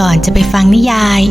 ก่อนจะไปฟังนิยาย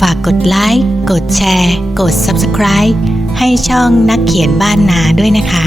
ฝากกดไลค์ กดแชร์ กด Subscribe ให้ช่องนักเขียนบ้านนาด้วยนะคะ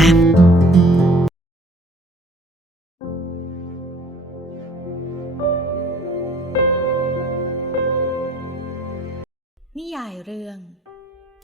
นิยายเรื่อง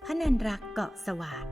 พระนันรักเกาะสวาด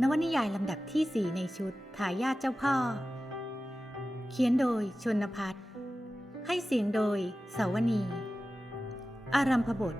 นวนิยายลำดับที่4ในชุดทายาทเจ้าพ่อ เขียนโดยชนพัฒน์ให้เสียงโดยสาวนี อารัมพบท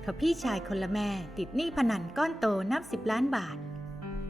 เพราพี่ชายคนละแม่ติดหนี้พนันก้อนโตนับสิบล้านบาท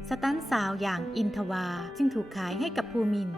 สตันสาวอย่างอินทวาจึงถูกขายให้กับภูมิน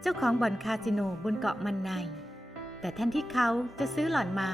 เจ้าของบ่อนคาสิโนบนเกาะมันใน แต่แทนที่เขาจะซื้อหล่อนมา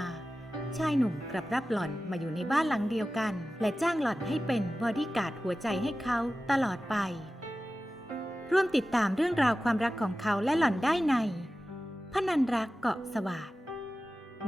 ชายหนุ่มกลับรับหล่อนมาอยู่ในบ้านหลังเดียวกัน และจ้างหล่อนให้เป็นบอดี้การ์ดหัวใจให้เขาตลอดไป ร่วมติดตามเรื่องราวความรักของเขาและหล่อนได้ในพนันรักเกาะสวาด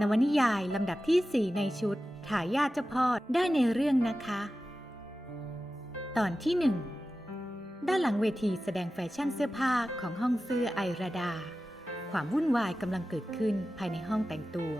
นวนิยายลำดับที่ 4 ในชุดถายาเจ้าพ่อได้ในเรื่องนะคะ ตอนที่ 1 ด้านหลังเวทีแสดงแฟชั่นเสื้อผ้าของห้องเสื้อไอราดา ความวุ่นวายกำลังเกิดขึ้นภายในห้องแต่งตัว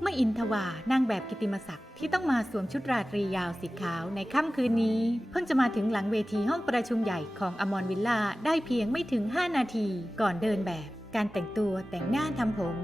เมื่ออินทวานางแบบกิติมศักดิ์ที่ต้องมาสวมชุดราตรียาวสีขาวในค่ำคืนนี้ เพิ่งจะมาถึงหลังเวทีห้องประชุมใหญ่ของอมรวิลล่าได้เพียงไม่ถึง 5 นาทีก่อนเดินแบบ การแต่งตัวแต่งหน้าทำผม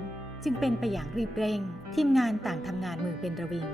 จึงเป็นไปอย่างรีบเร่ง ทีมงานต่างทำงานมือเป็นระวิง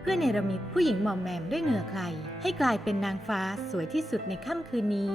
เพื่อเนรมิตผู้หญิงมอมแมมด้วยเหงื่อใคร ให้กลายเป็นนางฟ้าสวยที่สุดในค่ำคืนนี้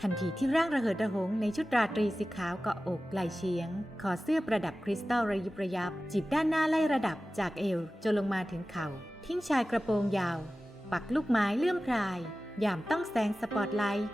ทันทีที่ร่างระเหิดระหงในชุดราตรีสีขาวเกาะอกลายเฉียง ขอเสื้อประดับคริสตัลระยิบระยับ จีบด้านหน้าไล่ระดับจากเอวจนลงมาถึงเข่า ทิ้งชายกระโปรงยาว ปักลูกไม้เลื่อมพรายยามต้องแสงสปอตไลท์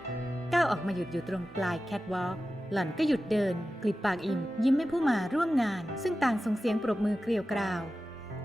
ก้าวออกมาหยุดอยู่ตรงปลายแคทวอล์ก หล่อนก็หยุดเดิน กลิบปากอิ่ม ยิ้มให้ผู้มาร่วมงาน ซึ่งต่างส่งเสียงปรบมือเกลียวกราว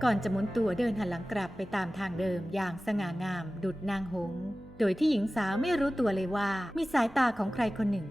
ก่อนจะหมุนตัวเดินหันหลังกลับไปตามทางเดิมอย่างสง่างาม ดุดนางหง โดยที่หญิงสาวไม่รู้ตัวเลยว่า มีสายตาของใครคนหนึ่ง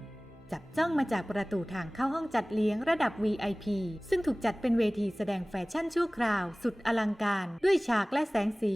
จับจ้องมาจากประตูทางเข้าห้องจัดเลี้ยงระดับ VIP ซึ่งถูกจัดเป็นเวทีแสดงแฟชั่นชั่วคราว สุดอลังการ ด้วยฉากและแสงสี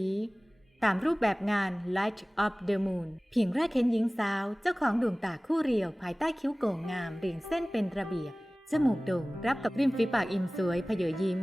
ตามรูปแบบงาน Light of the Moon เพียงแรกเห็นหญิงสาว เจ้าของดวงตาคู่เรียวภายใต้คิ้วโก่งงามเรียงเส้นเป็นระเบียบ จมูกโด่งรับกับริมฝีปากอิ่มสวยเพเยอยิ้ม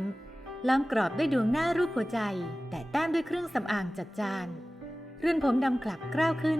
ล้อมกรอบด้วยดวงหน้ารูปหัวใจ แต่แต้มด้วยเครื่องสำอางจัดจานเรือนผมดำกลับกล้าวขึ้น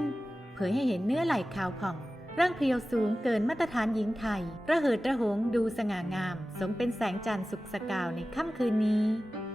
เผยให้เห็นเนื้อไหล่ขาวผ่อง ร่างเพรียวสูงเกินมาตรฐานหญิงไทย ระเหิดระหงดูสง่างาม สมเป็นแสงจันทร์สุกสกาวในค่ำคืนนี้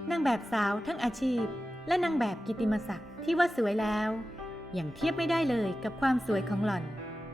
นางแบบสาวทั้งอาชีพ และนางแบบกิติมศักดิ์ที่ว่าสวยแล้ว อย่างเทียบไม่ได้เลยกับความสวยของหล่อน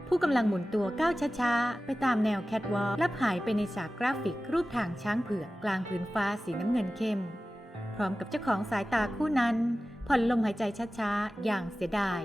ผู้กำลังหมุนตัวก้าวช้าๆ ไปตามแนวแคทวอล์กและหายไปในฉากกราฟิกรูปทางช้างเผือกกลางผืนฟ้าสีน้ำเงินเข้ม พร้อมกับเจ้าของสายตาคู่นั้นผ่อนลมหายใจช้าๆ อย่างเสียดาย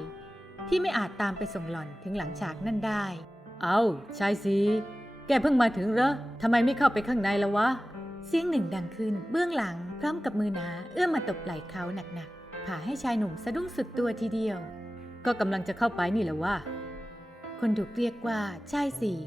ที่ไม่อาจตามไปส่งหล่อนถึงหลังฉากนั่นได้ เอาชายสีแกเพิ่งมาถึงเหรอทำไมไม่เข้าไปข้างในแล้ววะ เสียงหนึ่งดังขึ้นเบื้องหลังพร้อมกับมือหนาเอื้อมมาตบไหล่เขาหนักๆผ่าให้ชายหนุ่มสะดุ้งสุดตัวทีเดียว ก็กำลังจะเข้าไปนี่แหละวะคนถูกเรียกว่าชายสี่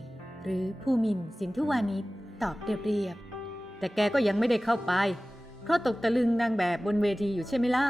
หรือภูมินสินทุวานิชตอบเรียบๆแต่แกก็ยังไม่ได้เข้าไป เพราะตกตะลึงนางแบบบนเวทีอยู่ใช่ไหมล่ะ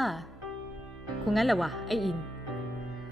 คงงั้นแหละวะไออิน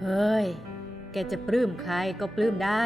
เฮ้ย แกจะปลื้มใครก็ปลื้มได้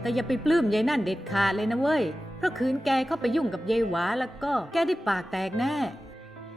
แต่อย่าไปปลื้มยายนั่นเด็ดขาดเลยนะเว้ย เพราะคืนแกเข้าไปยุ่งกับยายหวาแล้วก็แกได้ปากแตกแน่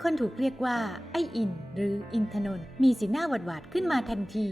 คนถูกเรียกว่า ไอ้อินหรืออินทนนท์มีสีหน้าหวาดๆขึ้นมาทันที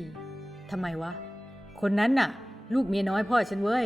ทำไมวะ คนนั้นน่ะ ลูกเมียน้อยพ่อฉันเว้ย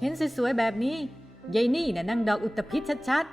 เห็นสวยๆแบบนี้ยายนี่น่ะนั่งดอกอุตภิษชัด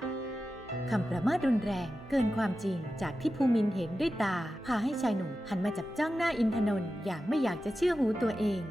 ๆ คำประมาทรุนแรงเกินความจริงจากที่ภูมินเห็นด้วยตา พาให้ชายหนุ่มหันมาจับจ้องหน้าอินทนนท์อย่างไม่อยากจะเชื่อหูตัวเอง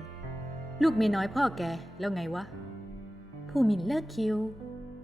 ลูกเมียน้อยพ่อแกแล้วไงวะ ภูมินเลิกคิ้ว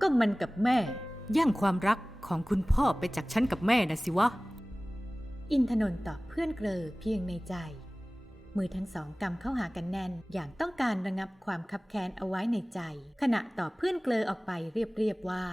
ก็มันกับแม่ แย่งความรักของคุณพ่อไปจากฉันกับแม่นะสิวะ อินทนนท์ตอบเพื่อนเกลอเพียงในใจ มือทั้งสองกำเข้าหากันแน่น อย่างต้องการระงับความคับแค้นเอาไว้ในใจ ขณะตอบเพื่อนเกลอออกไปเรียบๆว่า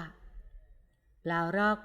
เปล่ารอก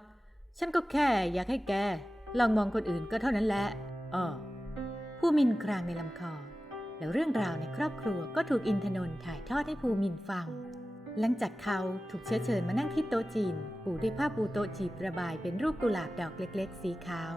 ฉันก็แค่อยากให้แก ลองมองคนอื่นก็เท่านั้นแหละอ้อผู้มินครางในลำคอ แล้วเรื่องราวในครอบครัวก็ถูกอินทนนท์ถ่ายทอดให้ภูมินฟัง หลังจากเขาถูกเชื้อเชิญมานั่งที่โต๊ะจีน ปูด้วยผ้าปูโต๊ะจีบระบายเป็นรูปกุหลาบดอกเล็กๆ สีขาว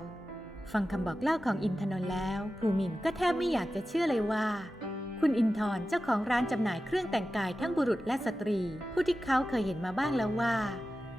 ฟังคำบอกเล่าของอินทนนท์แล้ว ภูมินก็แทบไม่อยากจะเชื่อเลยว่า คุณอินทร์เจ้าของร้านจำหน่ายเครื่องแต่งกายทั้งบุรุษและสตรี ผู้ที่เขาเคยเห็นมาบ้างแล้วว่า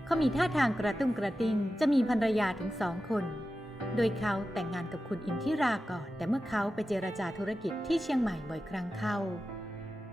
เขามีท่าทางกระตุ้งกระติงจะมีภรรยาถึงสองคน โดยเขาแต่งงานกับคุณอินทิราก่อน แต่เมื่อเขาไปเจรจาธุรกิจที่เชียงใหม่บ่อยครั้งเข้า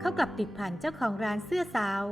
เขากลับติดพันเจ้าของร้านเสื้อสาว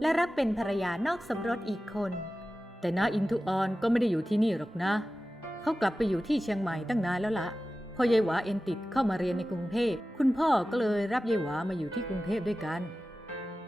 และรับเป็นภรรยานอกสมรสอีกคน แต่น้าอินทุออนก็ไม่ได้อยู่ที่นี่หรอกนะ เขากลับไปอยู่ที่เชียงใหม่ตั้งนานแล้วละพอยายหวาเอ็นติดเข้ามาเรียนในกรุงเทพ คุณพ่อก็เลยรับยายหวามาอยู่ที่กรุงเทพด้วยกัน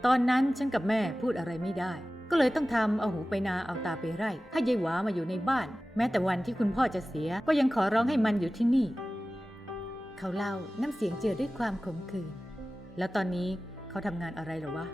ตอนนั้นฉันกับแม่พูดอะไรไม่ได้ ก็เลยต้องทำเอาหูไปนาเอาตาไปไร่ ให้ยายหวามาอยู่ในบ้าน แม้แต่วันที่คุณพ่อจะเสีย ก็ยังขอร้องให้มันอยู่ที่นี่ เขาเล่าน้ำเสียงเจือด้วยความขมขื่นแล้วตอนนี้ เขาทำงานอะไรหรอวะ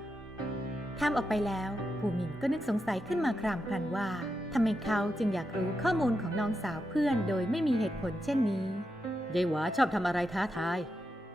ทำออกไปแล้วภูมินก็นึกสงสัยขึ้นมาครามครันว่าทำไมเขาจึงอยากรู้ข้อมูลของน้องสาวเพื่อนโดยไม่มีเหตุผลเช่นนี้ยายหวาชอบทำอะไรท้าทาย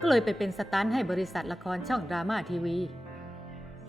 ก็เลยไปเป็นสตันท์ให้บริษัทละครช่องดราม่าทีวี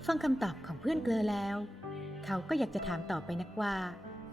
ฟังคำตอบของเพื่อนเกลอแล้ว เขาก็อยากจะถามต่อไปนักว่า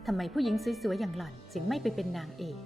ทำไมผู้หญิงสวยๆอย่างหล่อนจึงไม่ไปเป็นนางเอก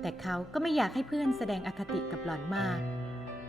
แต่เขาก็ไม่อยากให้เพื่อนแสดงอคติกับหล่อนมาก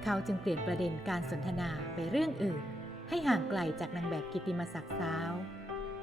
เขาจึงเปลี่ยนประเด็นการสนทนาไปเรื่องอื่น ให้ห่างไกลจากนางแบบกิติมศักดิ์สาว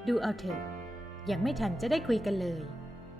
ดูเอาเถอะยังไม่ทันจะได้คุยกันเลย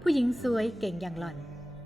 ผู้หญิงสวยเก่งอย่างหล่อน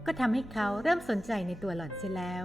ก็ทำให้เขาเริ่มสนใจในตัวหล่อนเสียแล้ว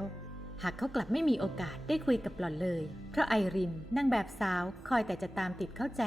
หากเขากลับไม่มีโอกาสได้คุยกับหล่อนเลย เพราะไอรินนางแบบสาวคอยแต่จะตามติดเข้าแจ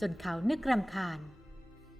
จนเขานึกรำคาญ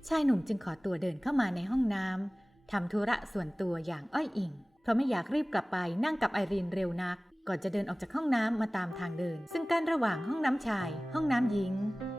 ชายหนุ่มจึงขอตัวเดินเข้ามาในห้องน้ำทำธุระส่วนตัวอย่างอ้อยอิง เพราะไม่อยากรีบกลับไปนั่งกับไอรินเร็วนัก ก่อนจะเดินออกจากห้องน้ำมาตามทางเดิน ซึ่งกั้นระหว่างห้องน้ำชาย ห้องน้ำหญิง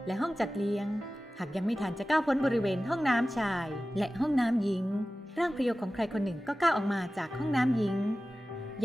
และห้องจัดเลี้ยง หากยังไม่ทันจะก้าวพ้นบริเวณห้องน้ำชาย และห้องน้ำหญิง ร่างเพียวของใครคนหนึ่งก็ก้าวออกมาจากห้องน้ำหญิง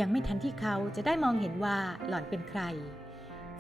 ยังไม่ทันที่เขาจะได้มองเห็นว่าหล่อนเป็นใคร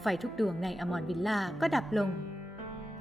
ไฟทุกดวงในอมรวิลล่าก็ดับลง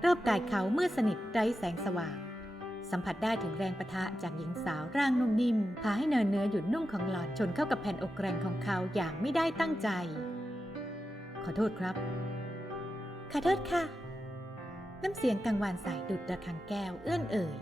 รอบกายเขาเมืดสนิทไร้แสงสว่าง สัมผัสได้ถึงแรงประทะจากหญิงสาวร่างนุ่มนิ่มพาให้เนินเนื้อหยุ่นนุ่มของหลอนชนเข้ากับแผ่นอกแกรงของเขาอย่างไม่ได้ตั้งใจ ขอโทษครับ ขอโทษค่ะ น้ำเสียงกังวานใสดุดระฆังแก้วเอื้อนเอ่ย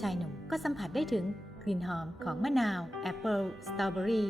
ชายหนุ่มก็สัมผัสได้ถึงกลิ่นหอมของมะนาว แอปเปิลสตรอเบอรี่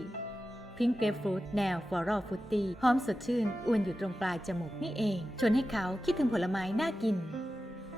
พิงเกรฟฟรุตแนวฟลอรัลฟุตตี้หอมสดชื่นอวนอยู่ตรงปลายจมูกนี่เอง ชวนให้เขาคิดถึงผลไม้น่ากิน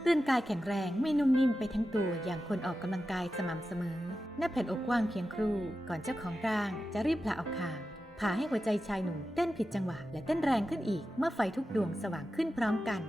เรือนกายแข็งแรงไม่นุ่มนิ่มไปทั้งตัวอย่างคนออกกำลังกายสม่ำเสมอ หน้าแผ่นอกกว้างเพียงครู่ก่อนเจ้าของร่างจะรีบพลาออกคางพาให้หัวใจชายหนุ่มเต้นผิดจังหวะ และเต้นแรงขึ้นอีกเมื่อไฟทุกดวงสว่างขึ้นพร้อมกัน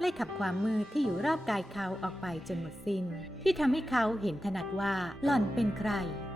ไล่ขับความมืดที่อยู่รอบกายเขาออกไปจนหมดสิน้น ที่ทำให้เขาเห็นถนัดว่าหล่อนเป็นใคร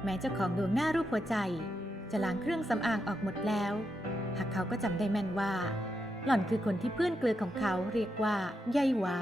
แม้เจ้าของดวงหน้ารูปหัวใจ จะล้างเครื่องสำอางออกหมดแล้ว หากเขาก็จำได้แม่นว่า หล่อนคือคนที่เพื่อนเกลือของเขาเรียกว่ายายหวา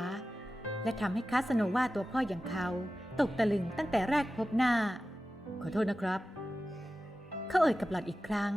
และทำให้คาสโนวาตัวพ่ออย่างเขา ตกตะลึงตั้งแต่แรกพบหน้า ขอโทษนะครับ เขาเอ่ยกับหลอนอีกครั้ง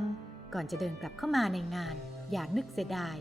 ก่อนจะเดินกลับเข้ามาในงานอย่างนึกเสียดาย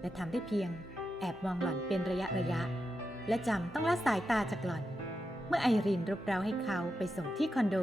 และทำได้เพียงแอบมองหล่อนเป็นระยะระยะ และจำต้องละสายตาจากหล่อน เมื่อไอรินรบเร้าให้เขาไปส่งที่คอนโด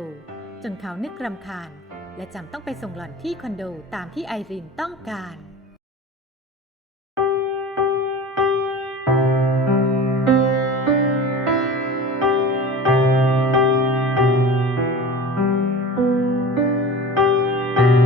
จนเขานึกรำคาญ และจำต้องไปส่งหล่อนที่คอนโดตามที่ไอรินต้องการ